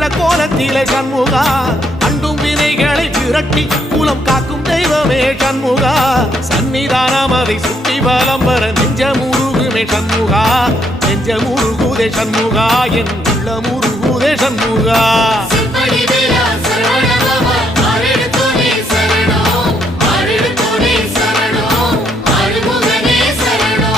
என்ற நெஞ்சிலே சண்முகா அண்டும் வினைகளை விரட்டி குலம் காக்கும் தெய்வமே சண்முகா. சன்னிதானம் அதை சுற்றி பலம் வர நெஞ்ச முருகுமே சண்முகா. நெஞ்ச முருகுதே சண்முகா என் உள்ள முருகுதே சண்முகா.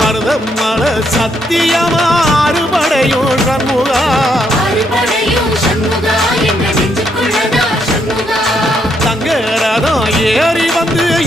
மருதம் மல சத்தியமா அறுபடையும்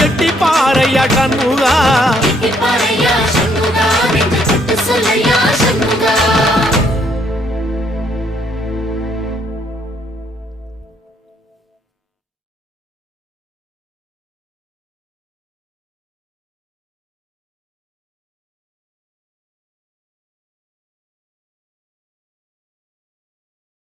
ఎట్టి పారయ్య కన్నుగా.